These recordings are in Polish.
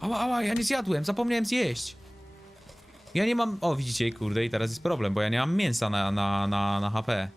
Ała, ała, ja nie zjadłem, zapomniałem zjeść. Ja nie mam... O, widzicie, kurde, i teraz jest problem, bo ja nie mam mięsa na, na, na, na HP.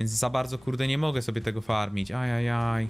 Więc za bardzo, kurde, nie mogę sobie tego farmić. Ajajaj.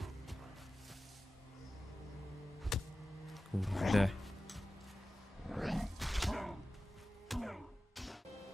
Kurde.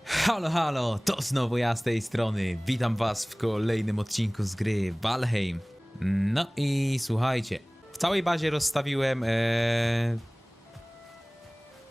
Halo, halo, to znowu ja z tej strony. Witam was w kolejnym odcinku z gry Valheim. No i słuchajcie, w całej bazie rozstawiłem e,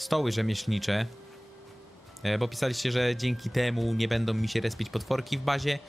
stoły rzemieślnicze, e, bo pisaliście, że dzięki temu nie będą mi się respić potworki w bazie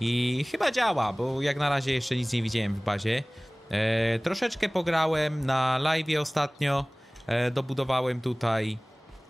i chyba działa, bo jak na razie jeszcze nic nie widziałem w bazie. E, troszeczkę pograłem na live ostatnio, e, dobudowałem tutaj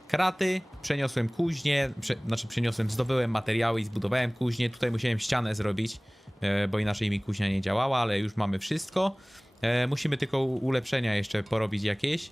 kraty, przeniosłem kuźnię, prze, znaczy przeniosłem, zdobyłem materiały i zbudowałem kuźnię. Tutaj musiałem ścianę zrobić, e, bo inaczej mi kuźnia nie działała, ale już mamy wszystko. E, musimy tylko ulepszenia jeszcze porobić jakieś.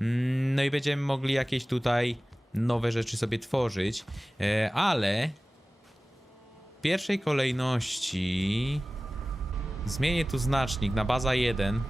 No i będziemy mogli jakieś tutaj nowe rzeczy sobie tworzyć, e, ale w pierwszej kolejności zmienię tu znacznik na baza 1.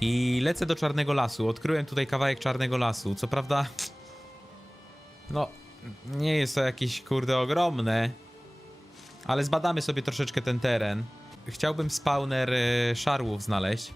I lecę do Czarnego Lasu. Odkryłem tutaj kawałek Czarnego Lasu. Co prawda, no, nie jest to jakieś kurde ogromne, ale zbadamy sobie troszeczkę ten teren. Chciałbym spawner e, szarłów znaleźć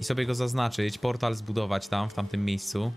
i sobie go zaznaczyć, portal zbudować tam, w tamtym miejscu.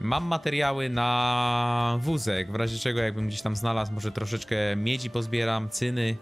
Mam materiały na wózek, w razie czego jakbym gdzieś tam znalazł, może troszeczkę miedzi pozbieram, cyny,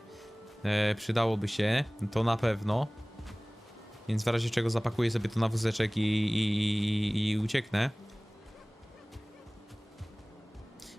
e, przydałoby się, to na pewno. Więc w razie czego zapakuję sobie to na wózeczek i, i, i, i ucieknę.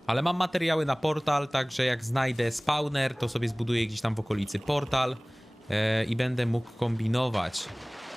Ale mam materiały na portal, także jak znajdę spawner, to sobie zbuduję gdzieś tam w okolicy portal e, i będę mógł kombinować,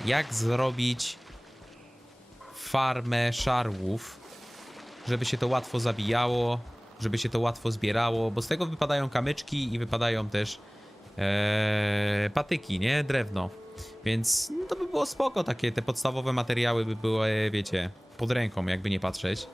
jak zrobić farmę szarłów, żeby się to łatwo zabijało, żeby się to łatwo zbierało, bo z tego wypadają kamyczki i wypadają też e, patyki, nie? Drewno. Więc no, to by było spoko, takie te podstawowe materiały by były, wiecie, pod ręką, jakby nie patrzeć.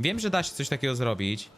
Wiem, że da się coś takiego zrobić.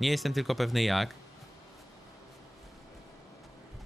Nie jestem tylko pewny jak.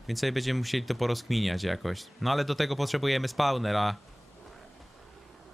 Więc sobie będziemy musieli to porozkminiać jakoś. No ale do tego potrzebujemy spawner, a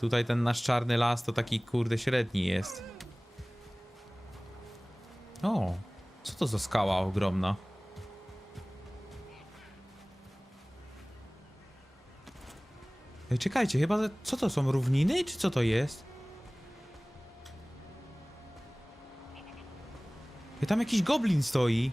tutaj ten nasz czarny las to taki kurde średni jest. O, co to za skała ogromna? Ej, czekajcie, chyba... Co to są, równiny, czy co to jest? Ej, tam jakiś goblin stoi.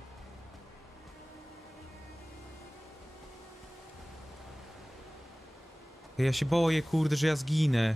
Ja się boję, kurde, że ja zginę.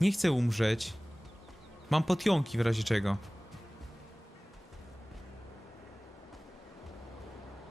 Nie chcę umrzeć. Mam potionki w razie czego.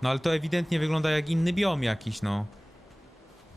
No ale to ewidentnie wygląda jak inny biom jakiś, no.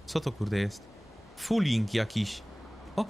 Co to kurde jest? Fulling jakiś. O,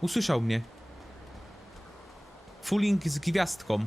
usłyszał mnie. Fulling z gwiazdką.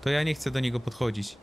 To ja nie chcę do niego podchodzić.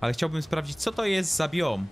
Ale chciałbym sprawdzić, co to jest za biom.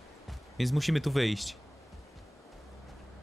Więc musimy tu wyjść.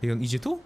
I on idzie tu?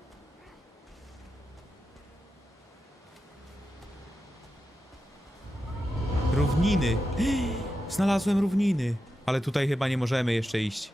Równiny. Znalazłem równiny. Ale tutaj chyba nie możemy jeszcze iść.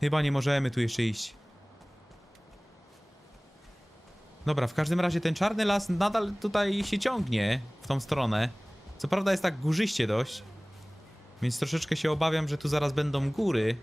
Chyba nie możemy tu jeszcze iść. Dobra, w każdym razie ten czarny las nadal tutaj się ciągnie w tą stronę. Co prawda jest tak górzyście dość. Więc troszeczkę się obawiam, że tu zaraz będą góry.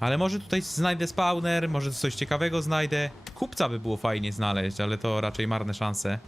Ale może tutaj znajdę spawner, może coś ciekawego znajdę. Kupca by było fajnie znaleźć, ale to raczej marne szanse.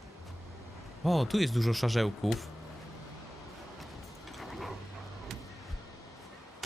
O, tu jest dużo szarzełków.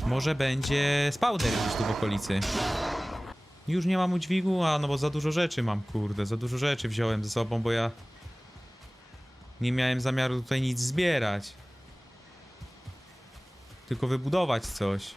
Może będzie spawner gdzieś tu w okolicy. Już nie mam udźwigu, a no bo za dużo rzeczy mam, kurde. Za dużo rzeczy wziąłem ze sobą, bo ja nie miałem zamiaru tutaj nic zbierać. Tylko wybudować coś.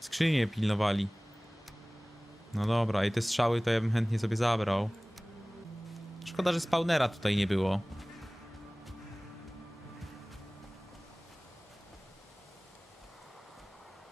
Skrzynie pilnowali. No dobra, i te strzały to ja bym chętnie sobie zabrał. Szkoda, że spawnera tutaj nie było.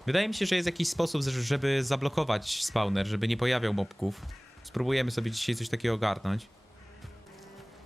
Wydaje mi się, że jest jakiś sposób, żeby zablokować spawner, żeby nie pojawiał mobków. Spróbujemy sobie dzisiaj coś takiego ogarnąć.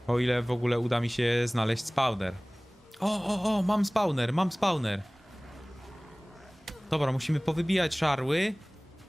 O ile w ogóle uda mi się znaleźć spawner. O, o, o, mam spawner, mam spawner. Dobra, musimy powybijać szarły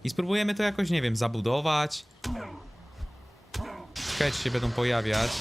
i spróbujemy to jakoś, nie wiem, zabudować. Czekajcie, się będą pojawiać.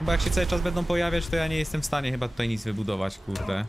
Bo jak się cały czas będą pojawiać, to ja nie jestem w stanie chyba tutaj nic wybudować, kurde.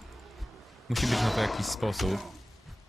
Musi być na to jakiś sposób.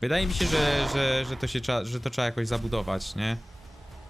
Wydaje mi się, że, że, że, to, się że to trzeba jakoś zabudować, nie?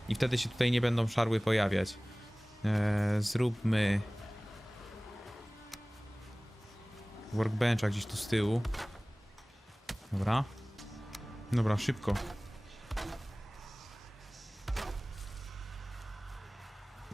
I wtedy się tutaj nie będą szarły pojawiać. Eee, zróbmy... Workbencha gdzieś tu z tyłu. Dobra. Dobra, szybko.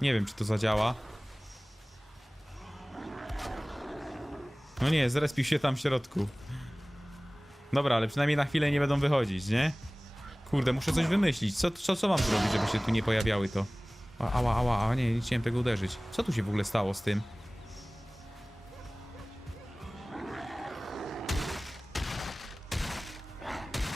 Nie wiem, czy to zadziała. No nie, zrespił się tam w środku. Dobra, ale przynajmniej na chwilę nie będą wychodzić, nie? Kurde, muszę coś wymyślić. Co, co, co mam zrobić, żeby się tu nie pojawiały to? A, ała, ała, ała, nie, nie chciałem tego uderzyć. Co tu się w ogóle stało z tym?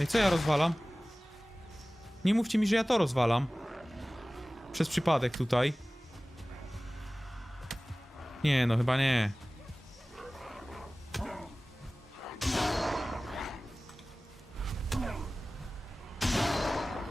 Ej, co ja rozwalam? Nie mówcie mi, że ja to rozwalam. Przez przypadek tutaj. Nie, no chyba nie.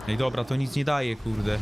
Ej, dobra, to nic nie daje, kurde.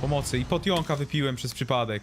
Pomocy. I potionka wypiłem przez przypadek.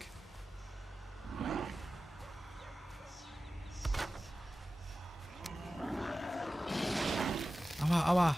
Ała, ała.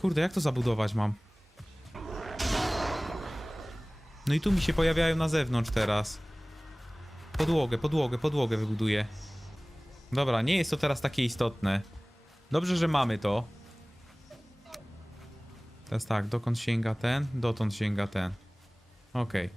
Kurde, jak to zabudować mam? No i tu mi się pojawiają na zewnątrz teraz. Podłogę, podłogę, podłogę wybuduję. Dobra, nie jest to teraz takie istotne. Dobrze, że mamy to. Teraz tak, dokąd sięga ten? Dotąd sięga ten. Okej.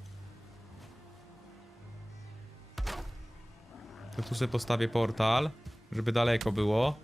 To tu sobie postawię portal, żeby daleko było.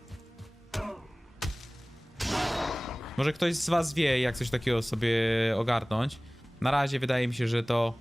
Może ktoś z was wie, jak coś takiego sobie ogarnąć. Na razie wydaje mi się, że to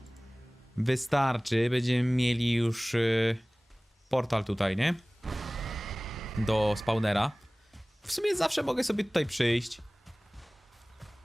wystarczy. Będziemy mieli już y, portal tutaj, nie? Do spawnera. W sumie zawsze mogę sobie tutaj przyjść.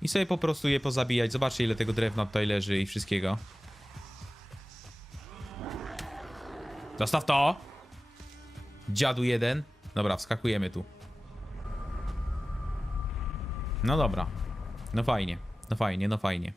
I sobie po prostu je pozabijać. Zobaczcie ile tego drewna tutaj leży i wszystkiego. Zostaw to! Dziadu jeden. Dobra, wskakujemy tu. No dobra. No fajnie. No fajnie, no fajnie.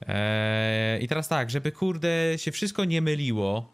Eee, I teraz tak, żeby kurde się wszystko nie myliło,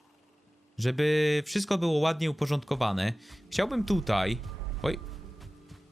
żeby wszystko było ładnie uporządkowane, chciałbym tutaj, oj,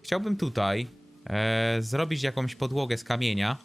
chciałbym tutaj e, zrobić jakąś podłogę z kamienia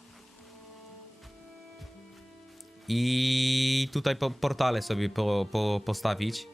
i tutaj po, portale sobie po, po, postawić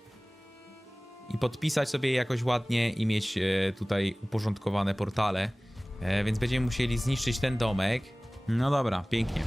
i podpisać sobie jakoś ładnie i mieć e, tutaj uporządkowane portale, e, więc będziemy musieli zniszczyć ten domek. No dobra, pięknie.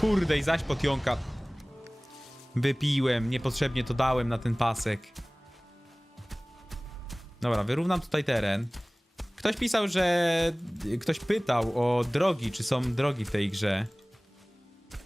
Kurde, i zaś potionka wypiłem, niepotrzebnie to dałem na ten pasek. Dobra, wyrównam tutaj teren. Ktoś pisał, że... Ktoś pytał o drogi, czy są drogi w tej grze.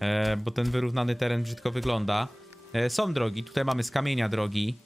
E, bo ten wyrównany teren brzydko wygląda. E, są drogi, tutaj mamy z kamienia drogi.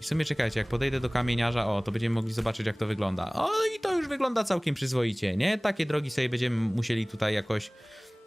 I w sumie czekajcie, jak podejdę do kamieniarza, o, to będziemy mogli zobaczyć jak to wygląda. O, i to już wygląda całkiem przyzwoicie, nie? Takie drogi sobie będziemy musieli tutaj jakoś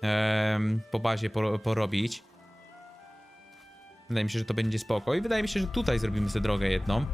em, po bazie por porobić. Wydaje mi się, że to będzie spoko. I wydaje mi się, że tutaj zrobimy sobie drogę jedną.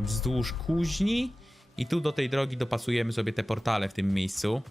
Wzdłuż kuźni. I tu do tej drogi dopasujemy sobie te portale w tym miejscu.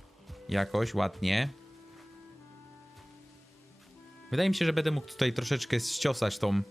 Jakoś ładnie. Wydaje mi się, że będę mógł tutaj troszeczkę ściosać tą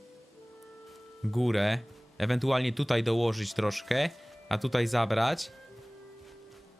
górę. Ewentualnie tutaj dołożyć troszkę, a tutaj zabrać.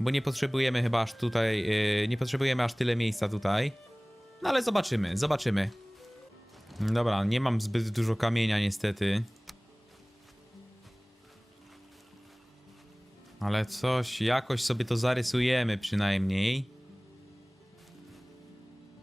Bo nie potrzebujemy chyba aż tutaj, yy, nie potrzebujemy aż tyle miejsca tutaj. No ale zobaczymy, zobaczymy. Dobra, nie mam zbyt dużo kamienia niestety. Ale coś, jakoś sobie to zarysujemy przynajmniej.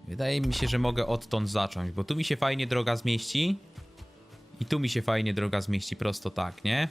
Wydaje mi się, że mogę odtąd zacząć, bo tu mi się fajnie droga zmieści. I tu mi się fajnie droga zmieści prosto tak, nie?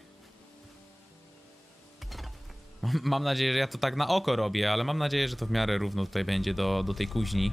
Mam- nadzieję, że ja to tak na oko robię, ale mam nadzieję, że to w miarę równo tutaj będzie do, do tej kuźni.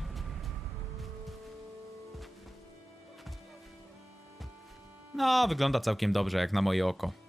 No, wygląda całkiem dobrze, jak na moje oko.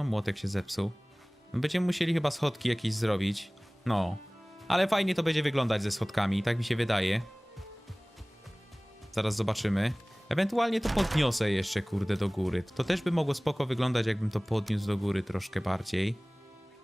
No, młotek się zepsuł. Będziemy musieli chyba schodki jakieś zrobić. No. Ale fajnie to będzie wyglądać ze schodkami, tak mi się wydaje. Zaraz zobaczymy. Ewentualnie to podniosę jeszcze, kurde, do góry. To też by mogło spoko wyglądać, jakbym to podniósł do góry troszkę bardziej.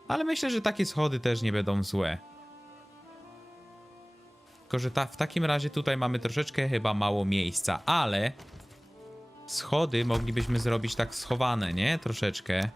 Ale myślę, że takie schody też nie będą złe. Tylko, że ta, w takim razie tutaj mamy troszeczkę chyba mało miejsca, ale schody moglibyśmy zrobić tak schowane, nie? Troszeczkę.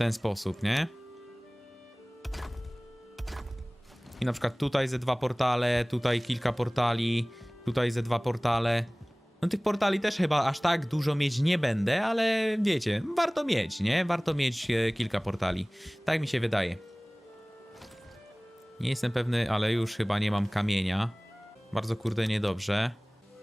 Ten sposób, nie? I na przykład tutaj ze dwa portale, tutaj kilka portali, tutaj ze dwa portale. No tych portali też chyba aż tak dużo mieć nie będę, ale wiecie, warto mieć, nie? Warto mieć e, kilka portali. Tak mi się wydaje. Nie jestem pewny, ale już chyba nie mam kamienia. Bardzo kurde niedobrze.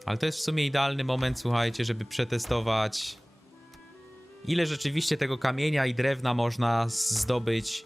Ale to jest w sumie idealny moment, słuchajcie, żeby przetestować ile rzeczywiście tego kamienia i drewna można zdobyć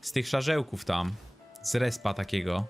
z tych szarzełków tam. Z respa takiego.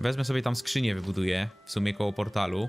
Wezmę sobie tam skrzynię, wybuduję. W sumie koło portalu.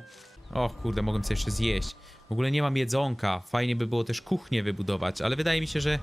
Och, kurde, mogłem sobie jeszcze zjeść. W ogóle nie mam jedzonka. Fajnie by było też kuchnię wybudować, ale wydaje mi się, że...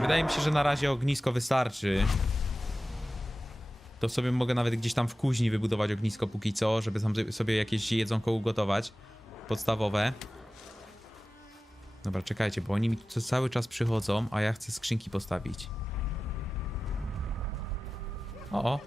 Wydaje mi się, że na razie ognisko wystarczy. To sobie mogę nawet gdzieś tam w kuźni wybudować ognisko póki co, żeby tam sobie jakieś jedzonko ugotować. Podstawowe. Dobra, czekajcie, bo oni mi tu cały czas przychodzą, a ja chcę skrzynki postawić. O, o.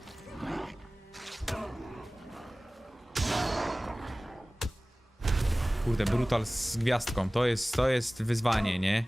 Kurde, brutal z gwiazdką. To jest, to jest wyzwanie, nie?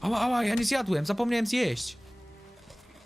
Ała, ała, ja nie zjadłem, zapomniałem zjeść.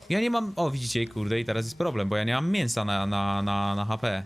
Ja nie mam... O, widzicie, kurde, i teraz jest problem, bo ja nie mam mięsa na, na, na, na HP.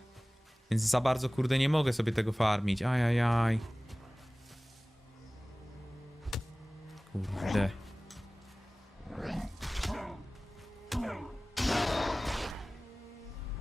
Więc za bardzo, kurde, nie mogę sobie tego farmić. Ajajaj. Kurde.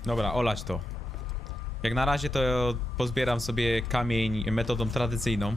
Dobra, olać to. Jak na razie to pozbieram sobie kamień metodą tradycyjną.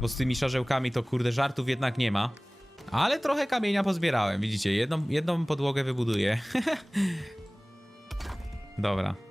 Bo z tymi szarzełkami to kurde żartów jednak nie ma. Ale trochę kamienia pozbierałem, widzicie, jedną, jedną podłogę wybuduję. Dobra.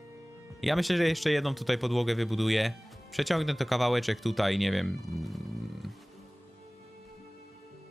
Ja myślę, że jeszcze jedną tutaj podłogę wybuduję. Przeciągnę to kawałeczek tutaj, nie wiem. mm.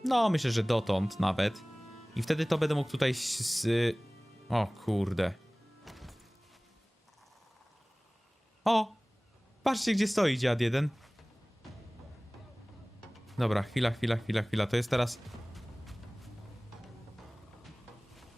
No, myślę, że dotąd nawet. I wtedy to będę mógł tutaj z... O kurde. O! Patrzcie, gdzie stoi dziad jeden. Dobra, chwila, chwila, chwila, chwila. To jest teraz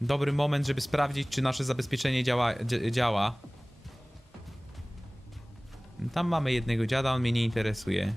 dobry moment, żeby sprawdzić, czy nasze zabezpieczenie działa. dzia- działa. Tam mamy jednego dziada, on mnie nie interesuje.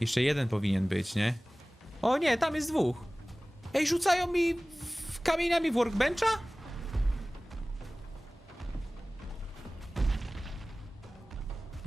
Jeszcze jeden powinien być, nie? O nie, tam jest dwóch. Ej, rzucają mi w kamieniami w workbencha?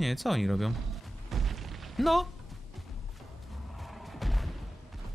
Nie, co oni robią? No!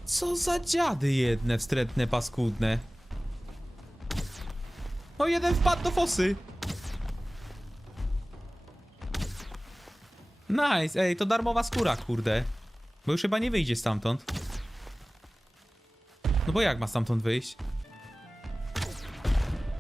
Co za dziady jedne wstrętne, paskudne. O, jeden wpadł do fosy. Nice, ej, to darmowa skóra, kurde. Bo już chyba nie wyjdzie stamtąd. No bo jak ma stamtąd wyjść?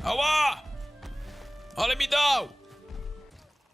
Ała! Ale mi dał!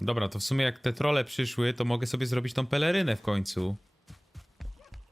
Dobra, to w sumie jak te trole przyszły, to mogę sobie zrobić tą pelerynę w końcu.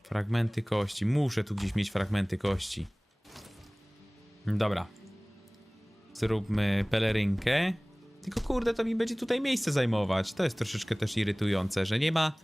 Fragmenty kości. Muszę tu gdzieś mieć fragmenty kości. Dobra. Zróbmy pelerynkę. Tylko kurde, to mi będzie tutaj miejsce zajmować. To jest troszeczkę też irytujące, że nie ma...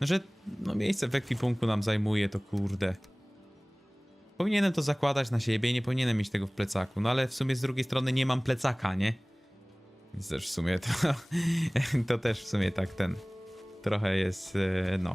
Że no miejsce w ekwipunku nam zajmuje, to kurde. Powinienem to zakładać na siebie, nie powinienem mieć tego w plecaku. No ale w sumie z drugiej strony nie mam plecaka, nie? Więc też w sumie to... to też w sumie tak ten... Trochę jest... e, no...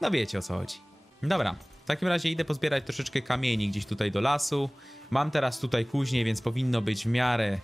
No wiecie o co chodzi. Dobra, w takim razie idę pozbierać troszeczkę kamieni gdzieś tutaj do lasu. Mam teraz tutaj kuźnię, więc powinno być w miarę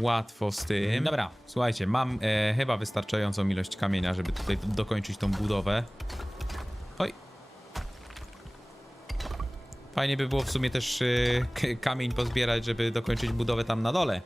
łatwo z tym. Dobra, słuchajcie, mam e, chyba wystarczającą ilość kamienia, żeby tutaj do- dokończyć tą budowę. Oj. Fajnie by było w sumie też e, kamień pozbierać, żeby dokończyć budowę tam na dole.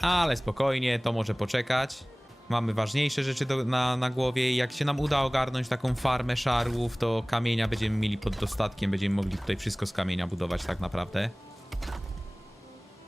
Ale spokojnie, to może poczekać. Mamy ważniejsze rzeczy do, na, na głowie i jak się nam uda ogarnąć taką farmę szarłów, to kamienia będziemy mieli pod dostatkiem, będziemy mogli tutaj wszystko z kamienia budować tak naprawdę.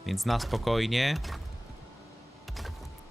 Więc na spokojnie.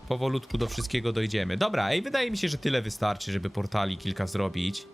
powolutku do wszystkiego dojdziemy. Dobra, ej, wydaje mi się, że tyle wystarczy, żeby portali kilka zrobić.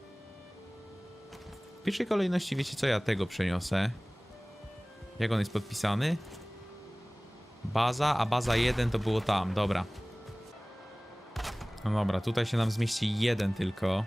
W pierwszej kolejności, wiecie co, ja tego przeniosę. Jak on jest podpisany? Baza, a baza 1 to było tam, dobra. No dobra, tutaj się nam zmieści jeden tylko.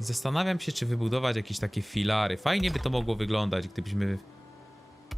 Zastanawiam się, czy wybudować jakieś takie filary. Fajnie by to mogło wyglądać, gdybyśmy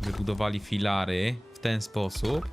wybudowali filary w ten sposób.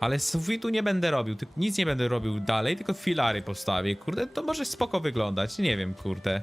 Ale sufitu nie będę robił, nic nie będę robił dalej, tylko filary postawię. Kurde, to może spoko wyglądać, nie wiem, kurde.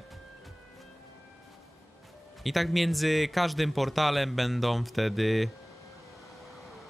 I tak między każdym portalem będą wtedy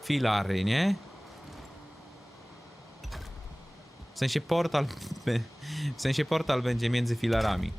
filary, nie? W sensie portal. W sensie portal będzie między filarami.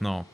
No.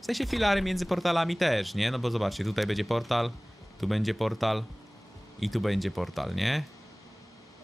W sensie filary między portalami też, nie? No bo zobaczcie, tutaj będzie portal, tu będzie portal i tu będzie portal, nie?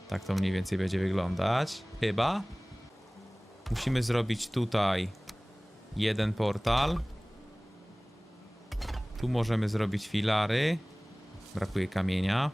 Tak to mniej więcej będzie wyglądać. Chyba. Musimy zrobić tutaj jeden portal. Tu możemy zrobić filary. Brakuje kamienia.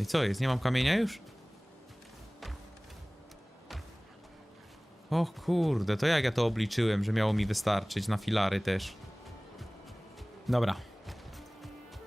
I co jest? Nie mam kamienia już? O kurde, to jak ja to obliczyłem, że miało mi wystarczyć na filary też. Dobra.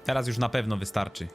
Teraz już na pewno wystarczy.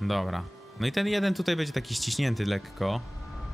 Dobra. No i ten jeden tutaj będzie taki ściśnięty lekko.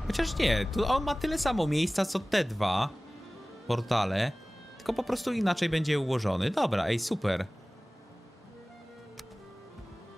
Chociaż nie, tu on ma tyle samo miejsca co te dwa portale. Tylko po prostu inaczej będzie ułożony. Dobra, ej, super.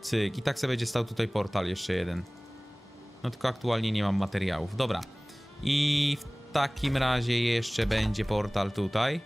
Cyk, i tak sobie będzie stał tutaj portal jeszcze jeden. No tylko aktualnie nie mam materiałów. Dobra. I w takim razie jeszcze będzie portal tutaj.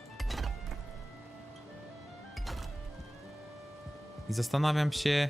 I zastanawiam się...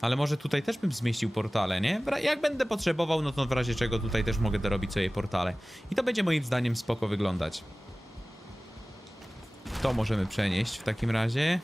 Ale może tutaj też bym zmieścił portale, nie? Jak będę potrzebował, no to w razie czego tutaj też mogę dorobić sobie portale. I to będzie moim zdaniem spoko wyglądać. To możemy przenieść w takim razie.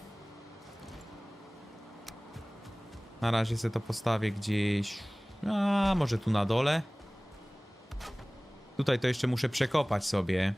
Na razie sobie to postawię gdzieś... A, może tu na dole. Tutaj to jeszcze muszę przekopać sobie.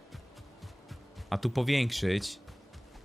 A tu powiększyć.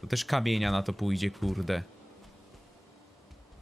To też kamienia na to pójdzie, kurde.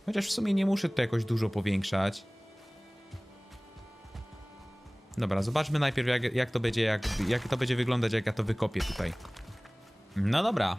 Chociaż w sumie nie muszę to jakoś dużo powiększać. Dobra, zobaczmy najpierw jak, jak to będzie, jak, jak to będzie wyglądać, jak ja to wykopię tutaj. No dobra.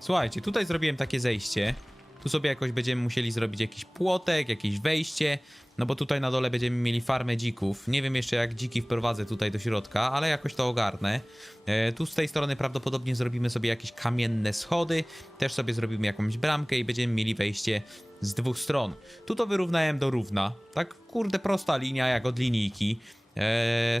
Słuchajcie, tutaj zrobiłem takie zejście. Tu sobie jakoś będziemy musieli zrobić jakiś płotek, jakieś wejście. No bo tutaj na dole będziemy mieli farmę dzików. Nie wiem jeszcze jak dziki wprowadzę tutaj do środka, ale jakoś to ogarnę. E, tu z tej strony prawdopodobnie zrobimy sobie jakieś kamienne schody. Też sobie zrobimy jakąś bramkę i będziemy mieli wejście z dwóch stron. Tu to wyrównałem do równa. Tak kurde prosta linia jak od linijki. E,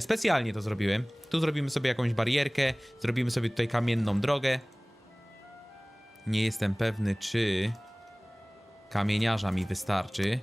specjalnie to zrobiłem. Tu zrobimy sobie jakąś barierkę. Zrobimy sobie tutaj kamienną drogę. Nie jestem pewny czy kamieniarza mi wystarczy.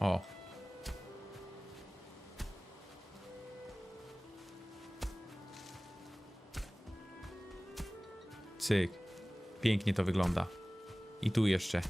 O. Cyk. Pięknie to wygląda. I tu jeszcze.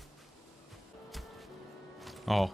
O.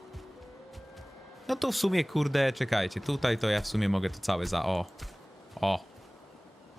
No to w sumie, kurde, czekajcie. Tutaj to ja w sumie mogę to całe za... O. O.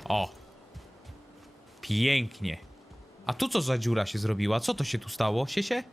O. Pięknie. A tu co za dziura się zrobiła? Co to się tu stało? Siesie?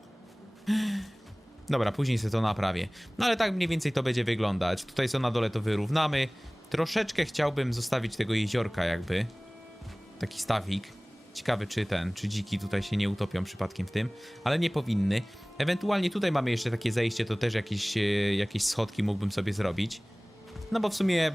Dobra, później sobie to naprawię. No ale tak mniej więcej to będzie wyglądać. Tutaj co na dole to wyrównamy. Troszeczkę chciałbym zostawić tego jeziorka jakby. Taki stawik. Ciekawy czy ten, czy dziki tutaj się nie utopią przypadkiem w tym, ale nie powinny. Ewentualnie tutaj mamy jeszcze takie zejście, to też jakieś, e, jakieś schodki mógłbym sobie zrobić. No bo w sumie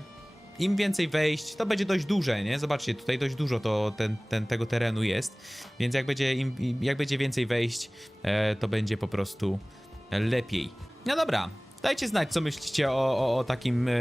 im więcej wejść, to będzie dość duże, nie? Zobaczcie, tutaj dość dużo to ten, ten, tego terenu jest, więc jak będzie, im, jak będzie więcej wejść, e, to będzie po prostu lepiej. No dobra, dajcie znać, co myślicie o, o, o takim e,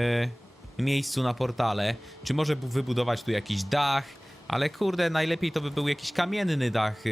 miejscu na portale. Czy może bu- wybudować tu jakiś dach? Ale kurde, najlepiej to by był jakiś kamienny dach, e,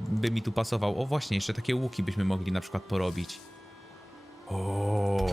by mi tu pasował. O właśnie, jeszcze takie łuki byśmy mogli na przykład porobić. O.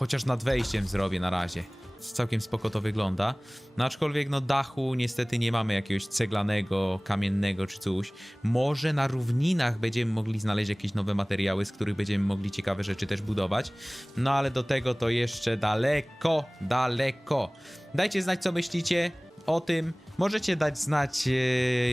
Chociaż nad wejściem zrobię na razie. całkiem spoko to wygląda. No aczkolwiek no dachu niestety nie mamy jakiegoś ceglanego, kamiennego czy coś. Może na równinach będziemy mogli znaleźć jakieś nowe materiały, z których będziemy mogli ciekawe rzeczy też budować. No ale do tego to jeszcze daleko, daleko. Dajcie znać co myślicie o tym. Możecie dać znać, e,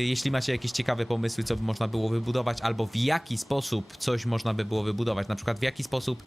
jeśli macie jakieś ciekawe pomysły, co by można było wybudować, albo w jaki sposób coś można by było wybudować. Na przykład w jaki sposób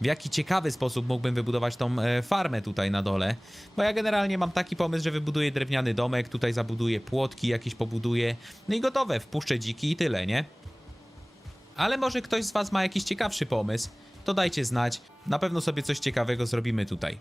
w jaki ciekawy sposób mógłbym wybudować tą e, farmę tutaj na dole. Bo ja generalnie mam taki pomysł, że wybuduję drewniany domek, tutaj zabuduję płotki jakieś pobuduję, no i gotowe, wpuszczę dziki i tyle, nie? Ale może ktoś z was ma jakiś ciekawszy pomysł, to dajcie znać. Na pewno sobie coś ciekawego zrobimy tutaj.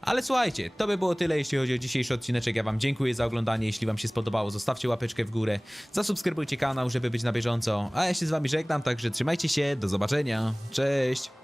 Ale słuchajcie, to by było tyle, jeśli chodzi o dzisiejszy odcineczek. Ja wam dziękuję za oglądanie. Jeśli wam się spodobało, zostawcie łapeczkę w górę. Zasubskrybujcie kanał, żeby być na bieżąco. A ja się z wami żegnam, także trzymajcie się. Do zobaczenia. Cześć!